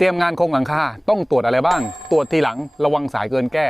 เตรียมงานโครงหลังคาต้องตรวจอะไรบ้าง ตรวจทีหลังระวังสายเกินแก้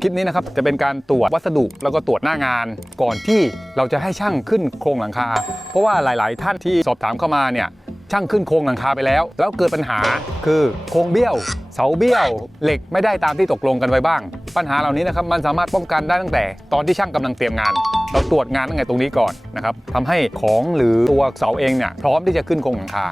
คลิปนี้นะครับจะเป็นการตรวจวัสดุแล้วก็ตรวจหน้างาน ก่อนที่เราจะให้ช่างขึ้นโครงหลังคา เพราะว่าหลาย ๆ ท่านที่สอบถามเข้ามาเนี่ยช่างขึ้นโครงหลังคาไปแล้ว แล้วเกิดปัญหาคือโครงเบี้ยว เสาเบี้ยว เหล็กไม่ได้ตามที่ตกลงกันไว้บ้าง ปัญหาเหล่านี้นะครับมันสามารถป้องกันได้ตั้งแต่ ตอนที่ช่างกำลังเตรียมงาน เราตรวจงานตั้งแต่ตรงนี้ก่อนนะครับทำให้ของหรือตัวเสาเองเนี่ยพร้อมที่จะขึ้นโครงหลังคา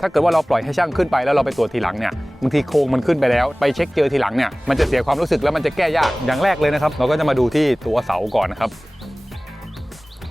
ถ้าเกิดว่าเราปล่อยให้ช่างขึ้นไปแล้วเราไปตรวจทีหลังเนี่ยบางทีโครงมันขึ้นไปแล้ว ไปเช็คเจอทีหลังเนี่ยมันจะเสียความรู้สึกแล้วมันจะแก้ยากอย่างแรกเลยนะครับ เราก็จะมาดูที่ตัวเสาก่อนนะครับ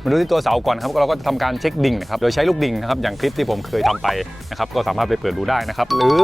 มาดูที่ตัวเสาก่อนครับเราก็จะทำการเช็คดิ่งนะครับโดยใช้ลูกดิ่งนะครับอย่างคลิปที่ผมเคยทำไปนะครับก็สามารถไปเปิดดูได้นะครับหรือ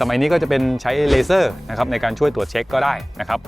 สมัยนี้ก็จะเป็นใช้เลเซอร์นะครับในการช่วยตรวจเช็คก็ได้นะครับ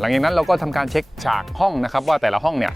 หลังจากนั้นเราก็ทำการเช็คฉากห้องนะครับว่าแต่ละห้องเนี่ย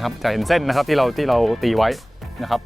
นะครับจะเห็นเส้นนะครับที่เราที่เราตีไว้นะครับ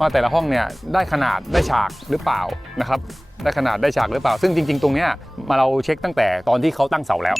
ว่าแต่ละห้องเนี่ยได้ขนาดได้ฉากหรือเปล่านะครับได้ขนาดได้ฉากหรือเปล่า ซึ่งจริง ๆ ตรงเนี้ยมาเราเช็คตั้งแต่ตอนที่เขาตั้งเสาแล้ว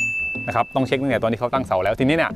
นะครับต้องเช็คตั้งแต่ตอนที่เขาตั้งเสาแล้วทีนี้เนี่ย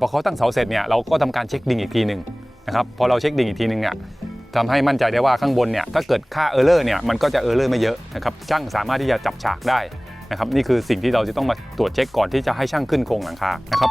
พอเขาตั้งเสาเสร็จเนี่ยเราก็ทำการเช็คดิ่งอีกทีหนึ่งนะครับพอเราเช็คดิ่งอีกทีหนึ่งเนี่ยทำให้มั่นใจได้ว่าข้างบนเนี่ยถ้าเกิดค่าเออร์เลอร์เนี่ยมันก็จะเออร์เลอร์ไม่เยอะนะครับช่างสามารถที่จะจับฉากได้นะครับนี่คือสิ่งที่เราจะต้องมาตรวจเช็คก่อนที่จะให้ช่างขึ้นโครงหลังคานะครับ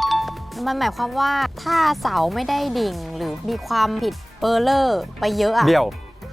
มันหมายความว่าถ้าเสาไม่ได้ดิ่งหรือมีความผิดเออร์เลอร์ไปเยอะอะเบี้ยว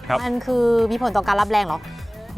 ครับมันคือมีผลต่อการรับแรงเหรอ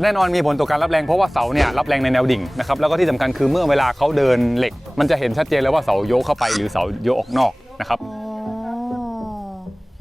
แน่นอนมีผลต่อการรับแรงเพราะว่าเสาเนี่ยรับแรงในแนวดิ่งนะครับแล้วก็ที่สำคัญคือเมื่อเวลาเขาเดินเหล็ก มันจะเห็นชัดเจนเลยว่าเสาโยกเข้าไปหรือเสาโยกออกนอกนะครับอ๋อ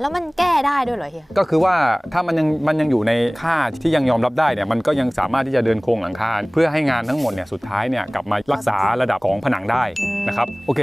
แล้วมันแก้ได้ด้วยเหรอเฮียก็คือว่าถ้ามันยังมันยังอยู่ในค่าที่ยังยอมรับได้เนี่ยมันก็ยังสามารถที่จะเดินโครงหลังคาเพื่อให้งานทั้งหมดเนี่ยสุดท้ายเนี่ยกลับมารักษาระดับของผนังได้นะครับโอเค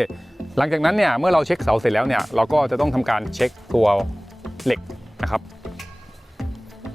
หลังจากนั้นเนี่ยเมื่อเราเช็คเสาเสร็จแล้วเนี่ยเราก็จะต้องทำการเช็คตัวเหล็กนะครับ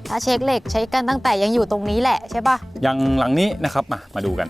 ถ้าเช็คเหล็กใช้กันตั้งแต่ยังอยู่ตรงนี้แหละใช่ปะอย่างหลังนี้นะครับมามาดูกัน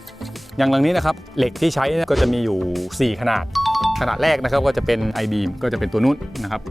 อย่างหลังนี้นะครับเหล็กที่ใช้เนี่ยก็จะมีอยู่ 4 ขนาด ขนาดแรกนะครับก็จะเป็น I beam ก็จะเป็นตัวนู้นนะครับ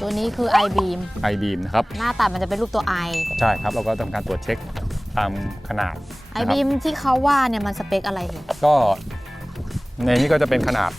ตัวนี้คือ i beam I beam นะครับหน้าตัดมันจะเป็นรูปตัว i ใช่ครับเราก็ทำการตรวจเช็คตามขนาด i beam ที่เขาว่าเนี่ยมันสเปคอะไรเฮียก็ในนี้ก็จะเป็นขนาด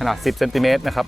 ขนาด 10เซนติเมตรนะครับ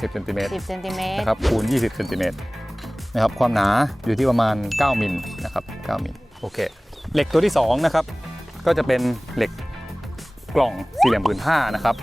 10เซนติเมตร10เซนติเมตรนะครับคูณ 20เซนติเมตรนะครับความหนาอยู่ที่ประมาณ 9มิลนะครับ9มิลโอเคเหล็กตัวที่2นะครับก็จะเป็นเหล็กกล่องสี่เหลี่ยมผืนผ้านะครับ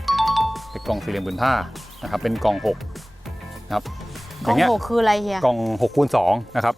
เหล็กกล่องสี่เหลี่ยมผืนผ้านะครับเป็นกล่อง6นะครับกล่องย่าเงี้ยหกคืออะไรเฮียกล่อง6คูณ2นะครับ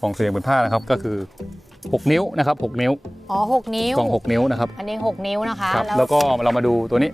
กล่องสี่เหลี่ยมผืนผ้านะครับก็คือ 6 นิ้วนะครับ6นิ้วอ๋อหกนิ้วกล่อง 6 นิ้วนะครับอันนี้ 6 นิ้วนะคะครับแล้วก็เรามาดูตัวนี้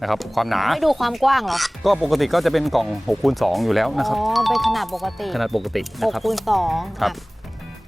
นะครับความหนา ไม่ดูความกว้างเหรอ ก็ปกติก็จะเป็นกล่อง6คูณ2อยู่แล้วนะครับอ๋อเป็นขนาดปกติขนาดปกตินะครับ6คูณสองครับ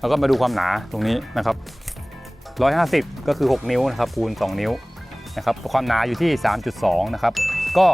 แล้วก็มาดูความหนาตรงนี้นะครับ 150 ก็คือ 6 นิ้วนะครับคูณ 2 นิ้วนะครับความหนาอยู่ที่ 3.2 นะครับ ก็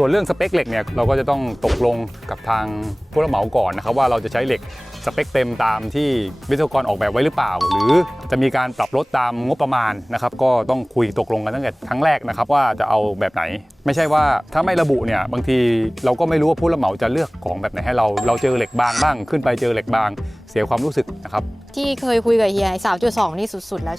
ส่วนเรื่องสเปคเหล็กเนี่ยเราก็จะต้องตกลงกับทางผู้รับเหมาก่อนนะครับว่าเราจะใช้เหล็กสเปคเต็มตามที่วิศวกรออกแบบไว้หรือเปล่า หรือจะมีการปรับลดตามงบประมาณนะครับก็ต้องคุยตกลงกันตั้งแต่ครั้งแรกนะครับว่าจะเอาแบบไหน ไม่ใช่ว่าถ้าไม่ระบุเนี่ยบางทีเราก็ไม่รู้ว่าผู้รับเหมาจะเลือกของแบบไหนให้เรา เราเจอเหล็กบางบ้าง ขึ้นไปเจอเหล็กบาง เสียความรู้สึกนะครับที่เคยคุยกับเฮียสามจุดสองนี่สุดๆแล้วใ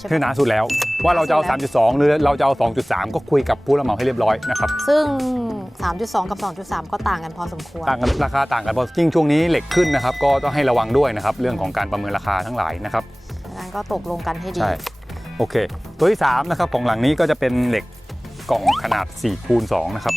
ช่ไหมคือหนาสุดแล้ว ว่าเราจะเอาหนาสุดแล้ว3.2 หรือเราจะเอา 2.3 ก็คุยกับผู้รับเหมาให้เรียบร้อยนะครับซึ่ง 3.2 กับ 2.3 ก็ต่างกันพอสมควร ต่างกันราคาต่างกันเพราะยิ่งช่วงนี้เหล็กขึ้นนะครับก็ต้องให้ระวังด้วยนะครับเรื่องของการประเมินราคาทั้งหลายนะครับดังนั้นก็ตกลงกันให้ดี ใช่ โอเค ตัวที่3นะครับของหลังนี้ก็จะเป็นเหล็ก กล่องขนาด4คูณ2นะครับ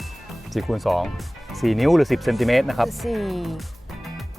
4คูณ2 4 นิ้วหรือ 10เซนติเมตรนะครับ สี่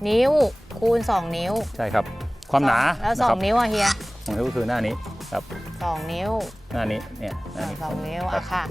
นิ้วคูณ2นิ้วใช่ครับ ความหนาแล้วนะครั2นิ้วอะเฮียของนิ้วก็คือหน้านี้ครับ2นิ้วหน้านี้เนี่ยหน้าอ่านี้สองนิ้วครัอะบค่ะ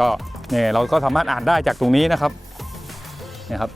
ก็เนี่ยเราก็สามารถอ่านได้จากตรงนี้นะครับเนี่ยครับ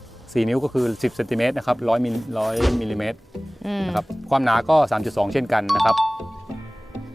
4นิ้วก็คือ 10เซนติเมตรนะครับ100มิล100มิลลิเมตรอืมนะครับความหนาก็ 3.2 เช่นกันนะครับ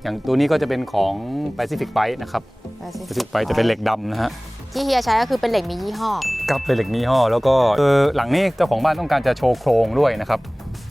อย่างตัวนี้ก็จะเป็นของ Pacific p i นะครับ Pacific p i จะเป็นเหล็กดำนะฮะที่เฮียใช้ก็คือเป็นเหล็กมียี่ห้อกับเป็นเหล็กมียี่ห้อ แล้วก็เออหลังนี้เจ้าของบ้านต้องการจะโชว์โครงด้วยนะครับ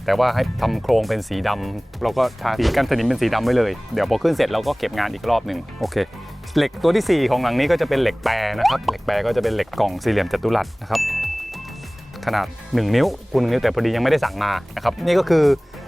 แต่ว่าให้ทำโครงเป็นสีดำเราก็ทาสีกันสนิมเป็นสีดำไว้เลย เดี๋ยวพอขึ้นเสร็จเราก็เก็บงานอีกรอบหนึ่งโอเค เหล็กตัวทีสี่ 4 ของหลังนี้ก็จะเป็นเหล็กแปรนะครับ เหล็กแปรก็จะเป็นเหล็กกล่องสี่เหลี่ยมจัตุรัสนะครับ ขนาด 1 นิ้วคูณ1นิ้วแต่พอดียังไม่ได้สั่งมานะครับนี่ก็คือ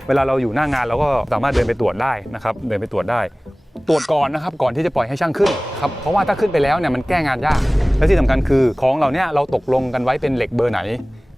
เวลาเราอยู่หน้างานเราก็สามารถเดินไปตรวจได้นะครับเดินไปตรวจได้ ตรวจก่อนนะครับก่อนที่จะปล่อยให้ช่างขึ้นครับเพราะว่าถ้าขึ้นไปแล้วเนี่ยมันแก้งานยาก และที่สำคัญคือของเราเนี่ยเราตกลงกันไว้เป็นเหล็กเบอร์ไหน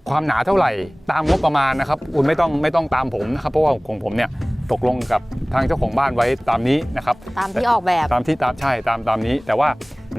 ความหนาเท่าไหร่ตามงบประมาณนะครับคุณไม่ต้องไม่ต้องตามผมนะครับเพราะว่าของผมเนี่ยตกลงกับทางเจ้าของบ้านไว้ตามนี้นะครับตามที่ออกแบบตามที่ตามใช่ตามตามนี้ แต่ว่า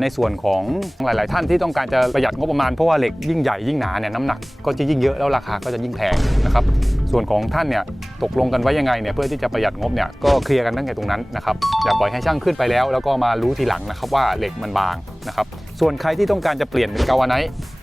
ในส่วนของหลาย ๆ ท่านที่ต้องการจะประหยัดงบประมาณเพราะว่าเหล็กยิ่งใหญ่ยิ่งหนาเนี่ยน้ำหนักก็จะยิ่งเยอะแล้วราคาก็จะยิ่งแพงนะครับส่วนของท่านเนี่ยตกลงกันไว้ยังไงเนี่ยเพื่อที่จะประหยัดงบเนี่ยก็เคลียร์กันตั้งแต่ตรงนั้นนะครับอย่าปล่อยให้ช่างขึ้นไปแล้ว แล้วก็มารู้ทีหลังนะครับว่าเหล็กมันบางนะครับส่วนใครที่ต้องการจะเปลี่ยนเป็นกาวาไน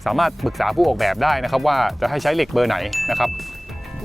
สามารถปรึกษาผู้ออกแบบได้นะครับว่าจะให้ใช้เหล็กเบอร์ไหนนะครับ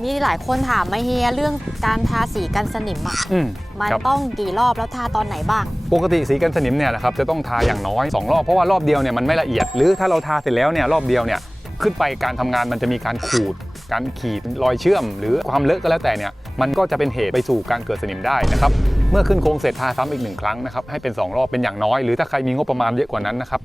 มีหลายคนถามมาเฮียเรื่องการทาสีกันสนิมอะอืมมันครับ ต้องกี่รอบแล้วทาตอนไหนบ้าง ปกติสีกันสนิมเนี่ยนะครับจะต้องทาอย่างน้อย 2 รอบเพราะว่ารอบเดียวเนี่ยมันไม่ละเอียด หรือถ้าเราทาเสร็จแล้วเนี่ยรอบเดียวเนี่ยขึ้นไปการทำงานมันจะมีการขูด การขีดรอยเชื่อม หรือความเลอะก็แล้วแต่เนี่ยมันก็จะเป็นเหตุไปสู่การเกิดสนิมได้นะครับเมื่อขึ้นโครงเสร็จทาซ้ำอีกหนึ่งครั้งนะครับให้เป็น 2 รอบเป็นอย่างน้อย หรือถ้าใครมีงบประมาณเยอะกว่านั้นนะครับ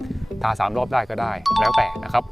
ทาสามรอบได้ก็ได้แล้วแต่นะครับ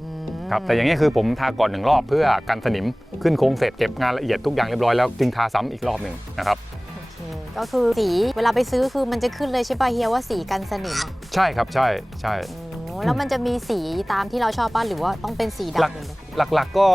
อืมครับแต่อย่างนี้ยคือผมทาก่อนหนึ่งรอบเพื่อกันสนิม ขึ้นโครงเสร็จเก็บงานละเอียดทุกอย่างเรียบร้อยแล้วจึงทาซ้ำอีกรอบหนึ่งนะครับโอเคก็คือสีเวลาไปซื้อคือมันจะขึ้นเลยใช่ป่ะเฮียว่าสีกันสนิมอะใช่ครับใช่ใช่ โอ้แล้วมันจะมีสีตามที่เราชอบป่ะหรือว่าต้องเป็นสีหลัก ดำเลยหลักๆก็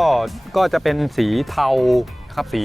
ก็จะเป็นสีเทานะครับสี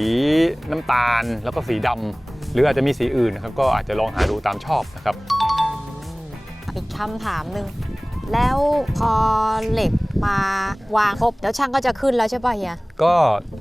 น้ำตาลแล้วก็สีดำหรืออาจจะมีสีอื่นนะครับก็อาจจะลองหาดูตามชอบนะครับอืมอีกคำถามหนึ่ง แล้วพอเหล็กมาวางครบเดี๋ยวช่างก็จะขึ้นแล้วใช่ป่ะเฮีย ก็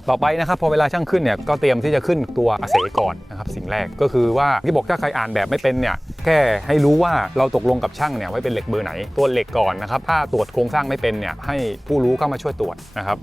ต่อไปนะครับพอเวลาช่างขึ้นเนี่ยก็เตรียมที่จะขึ้นตัวอาเสก่อนนะครับสิ่งแรกก็คือว่าที่บอกถ้าใครอ่านแบบไม่เป็นเนี่ยแค่ให้รู้ว่าเราตกลงกับช่างเนี่ยไว้เป็นเหล็กเบอร์ไหนตัวเหล็กก่อนนะครับถ้าตรวจโครงสร้างไม่เป็นเนี่ยให้ผู้รู้เข้ามาช่วยตรวจนะครับ